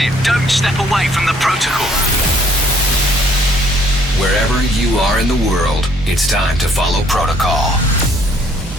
it. Don't step away from the protocol. Wherever you are in the world, it's time to follow protocol.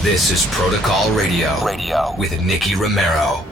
This is Protocol Radio. Radio with Nicky Romero.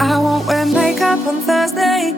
I won't wear makeup on Thursday.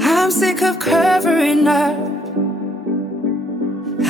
I'm sick of covering up.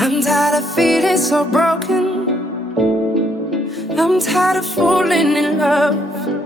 I'm tired of feeling so broken. I'm tired of falling in love.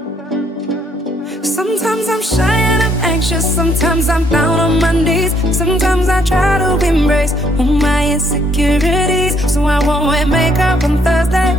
Sometimes I'm shy and I'm anxious. Sometimes I'm down on my knees. Sometimes I try to embrace all my insecurities. So I won't wear makeup on Thursday.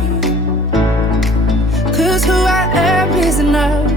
Cause who I am is enough.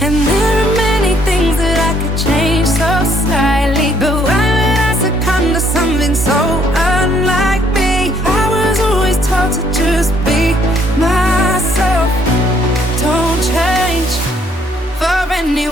And there are many things that I could change so slightly. But why would I succumb to something so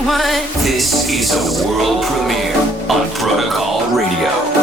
This is a world premiere on Protocol Radio.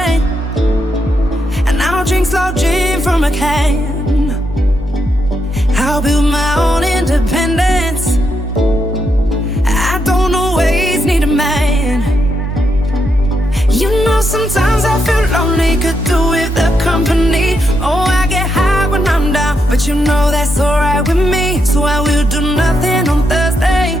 Feel could do with the company. Oh, I get high when I'm down, but you know that's alright with me. So I will do nothing on Thursday.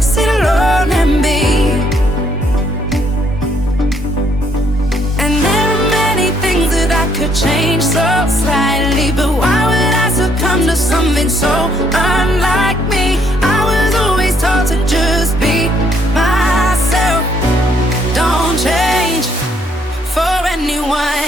Sit alone and be. And there are many things that I could change so slightly. But why would I succumb to something so unlike anyone.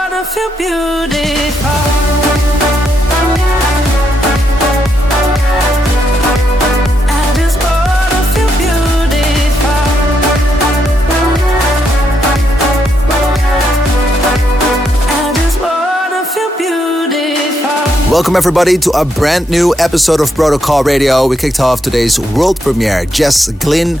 Welcome, everybody, to a brand new episode of Protocol Radio. We kicked off today's world premiere, Jess Glynne,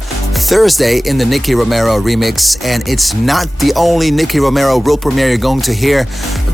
Thursday in the Nicky Romero remix. And it's not the only Nicky Romero world premiere you're going to hear,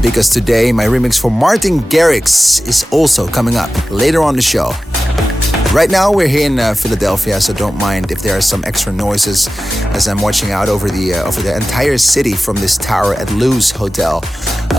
because today my remix for Martin Garrix is also coming up later on the show. Right now, we're here in uh, Philadelphia, so don't mind if there are some extra noises as I'm watching out over the uh, over the entire city from this tower at Loews Hotel.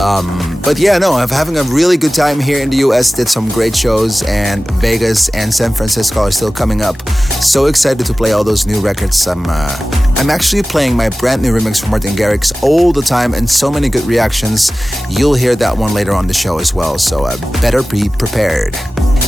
Um, but yeah, no, I'm having a really good time here in the US. Did some great shows, and Vegas and San Francisco are still coming up. So excited to play all those new records. I'm uh, I'm actually playing my brand new remix from Martin Garrix all the time, and so many good reactions. You'll hear that one later on the show as well. So uh, better be prepared.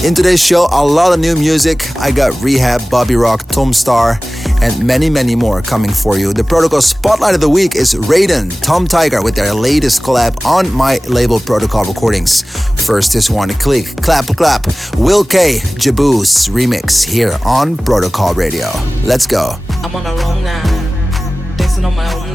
In today's show, a lot of new music. I got R3HAB, Bobby Rock, Tom Staar, and many, many more coming for you. The Protocol Spotlight of the Week is Raiden, Tom Tiger with their latest collab on my label Protocol Recordings. First is one click, clap, clap. Will K, Jaboose remix here on Protocol Radio. Let's go. I'm on a roll now, dancing on my own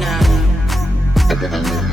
now.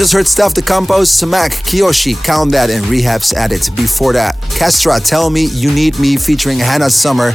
Just heard Stuff the Compose, Samak, Kiyoshi, Count That, and R3HAB's at it. Before that, Kestra, Tell Me You Need Me featuring Hannah Summer.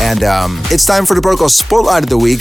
And um, it's time for the Protocol Spotlight of the Week.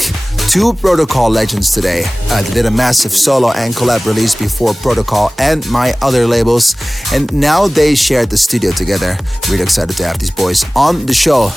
Two Protocol legends today. Uh, they did a massive solo and collab release before Protocol and my other labels. And now they shared the studio together. Really excited to have these boys on the show.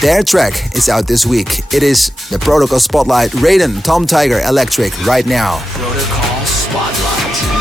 Their track is out this week. It is the Protocol Spotlight. Raiden, Tom Tiger, Electric, right now. Protocol Spotlight.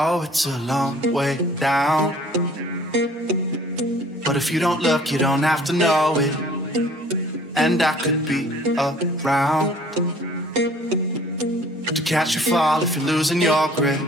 Oh, you don't look, you don't have to know it. And I could be around to catch you fall if you're losing your grip.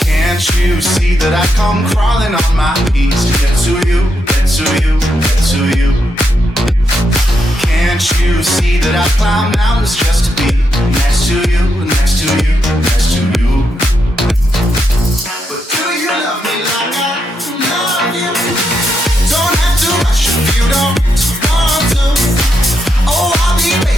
Can't you see that I come crawling on my knees to get to you, get to you, get to you? Can't you see that I climb mountains just to be next to you, next to you, next to you?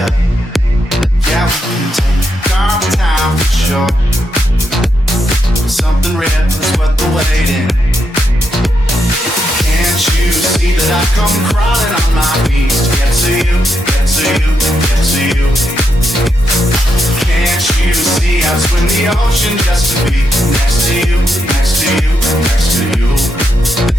Yeah, we can take our time for sure.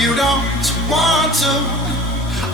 You don't want to.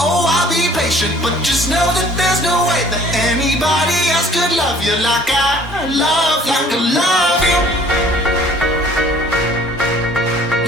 Oh, I'll be patient, but just know that there's no way that anybody else could love you like I love. Like I love you.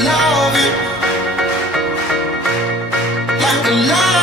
Love you. Like I. Love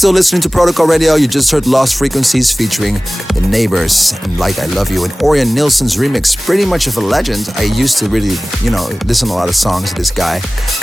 still listening to Protocol Radio. You just heard Lost Frequencies featuring The NGHBRS and Like I Love You and Orjan Nilsen's remix. Pretty much of a legend. I used to really, you know, listen to a lot of songs of this guy.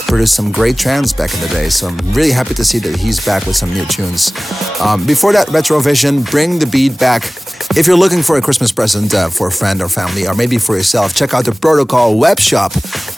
Produced some great trance back in the day. So I'm really happy to see that he's back with some new tunes. Um, before that, Retrovision, Bring the Beat Back. If you're looking for a Christmas present uh, for a friend or family, or maybe for yourself, check out the Protocol web shop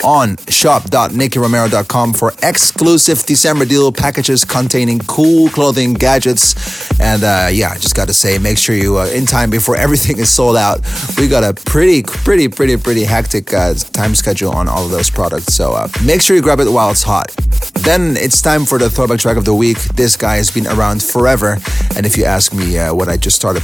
on shop.nickyromero.com for exclusive December deal packages containing cool clothing, gadgets, and uh, yeah, just got to say, make sure you uh, in time before everything is sold out. We got a pretty, pretty, pretty, pretty hectic uh, time schedule on all of those products, so uh, make sure you grab it while it's hot. Then it's time for the throwback track of the week. This guy has been around forever, and if you ask me uh, what I just started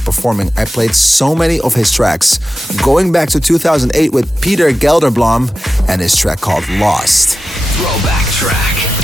performing, I played so many of his tracks, going back to 2008 with Peter Gelderblom and his track called Lost. Throwback track.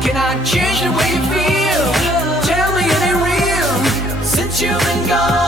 Can I change the way you feel? Tell me it ain't real. Since you've been gone,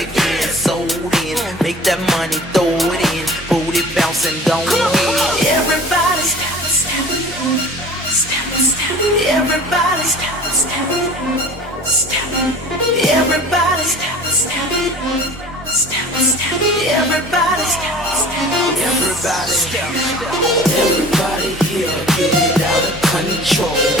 control.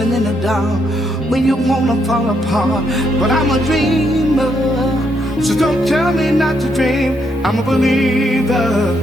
living in the dark when you wanna fall apart. But I'm a dreamer, so don't tell me not to dream. I'm a believer,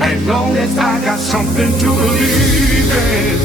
as long as I got something to believe in.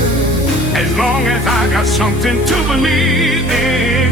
As long as I got something to believe in.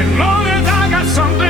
As long as I got something.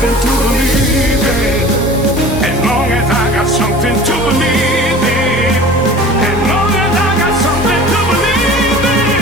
Something to believe in. As long as I got something to believe in. As long as I got something to believe in.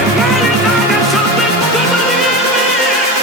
As long as I got something to believe in.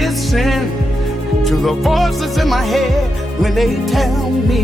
Listen to the voices in my head when they tell me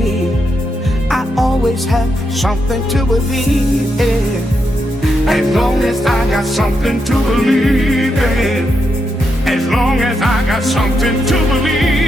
I always have something to believe in. As long as I got something to believe in. As long as I got something to believe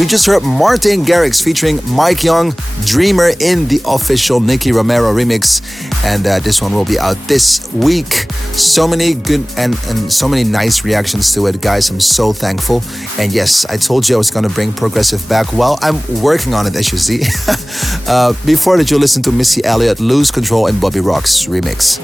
You just heard Martin Garrix featuring Mike Yung, Dreamer in the official Nicky Romero remix. And uh, this one will be out this week. So many good and, and so many nice reactions to it, guys. I'm so thankful. And yes, I told you I was going to bring progressive back. Well, I'm working on it, as you see. uh, before that, you listen to Missy Elliott, Lose Control, and Bobby Rock's remix.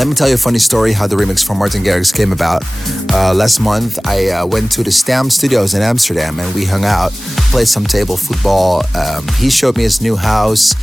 Let me tell you a funny story how the remix from Martin Garrix came about. Uh, last month, I uh, went to the STMPD Studios in Amsterdam and we hung out, played some table football. Um, he showed me his new house,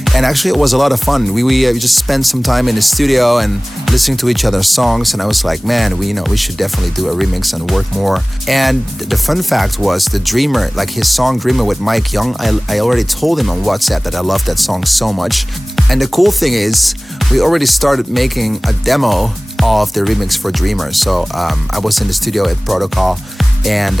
and actually, it was a lot of fun. We, we, uh, we just spent some time in the studio and listening to each other's songs. And I was like, man, we you know we should definitely do a remix and work more. And the fun fact was the Dreamer, like his song Dreamer with Mike Yung. I, I already told him on WhatsApp that I love that song so much. And the cool thing is, we already started making a demo of the remix for Dreamer. So um, I was in the studio at Protocol, and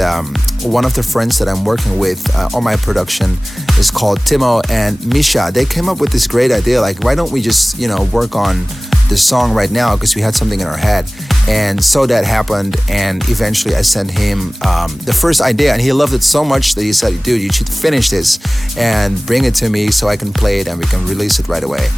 um, one of the friends that I'm working with uh, on my production is called Timo and Misha. They came up with this great idea like, why don't we just, you know, work on the song right now because we had something in our head. And so that happened, and eventually I sent him um, the first idea, and he loved it so much that he said, "Dude, you should finish this and bring it to me so I can play it and we can release it right away."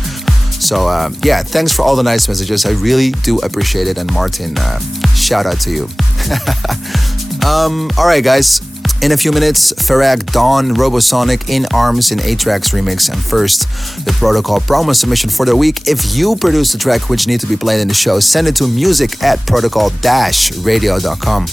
So um, yeah, thanks for all the nice messages. I really do appreciate it. And Martin, uh, shout out to you. um, all right, guys. In a few minutes, Farag Dawn Robosonic in Arms in A-Trak's remix. And first, the protocol promo submission for the week. If you produce a track which needs to be played in the show, send it to music at protocol-radio.com.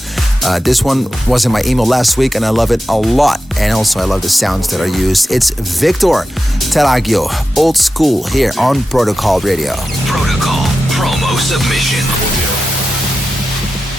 Uh, this one was in my email last week and I love it a lot. And also I love the sounds that are used. It's Victor Telagio, old school here on Protocol Radio. Protocol promo submission.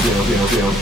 down, down, down.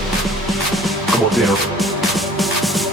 Come on down.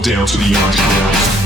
down to the underground.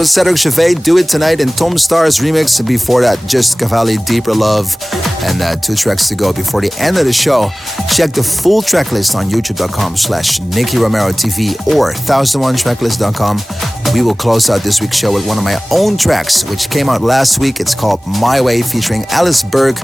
was Cedric Chauvet, Do It Tonight, and Tom Staar's remix. Before that, Just Cavalli, Deeper Love, and uh, two tracks to go before the end of the show. Check the full tracklist on youtube.com slash Nicky Romero TV or 1001tracklist.com. We will close out this week's show with one of my own tracks, which came out last week. It's called My Way, featuring Alice Berg,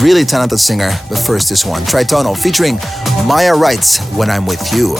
really talented singer. But first, this one, Tritonal, featuring Maya Wright's When I'm With You.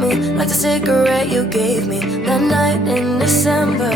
me, like the cigarette you gave me that night in December.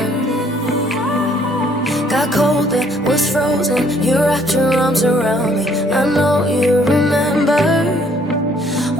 Got cold and was frozen. You wrapped your arms around me. I know you remember.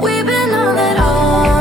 We've been on it all.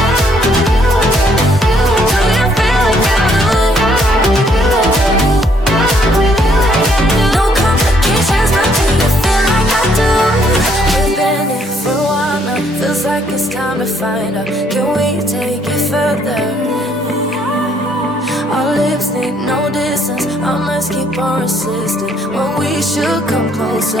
keep on resisting when we should come closer.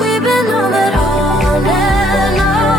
We've been on it on and.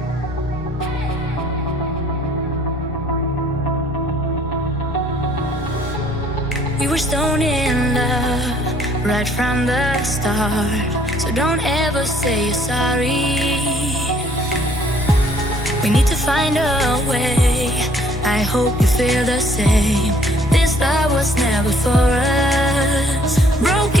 I hope you feel the same. This love was never for us. Broken.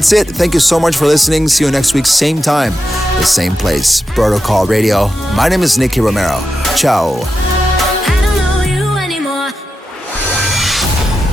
That's it. Thank you so much for listening. See you next week, same time, the same place. Protocol Radio. My name is Nicky Romero. Ciao.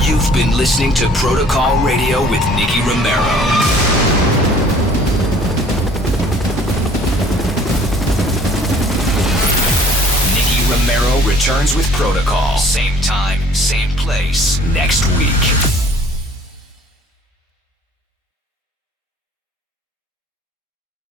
You've been listening to Protocol Radio with Nicky Romero. Romero returns with Protocol. Same time, same place, next week.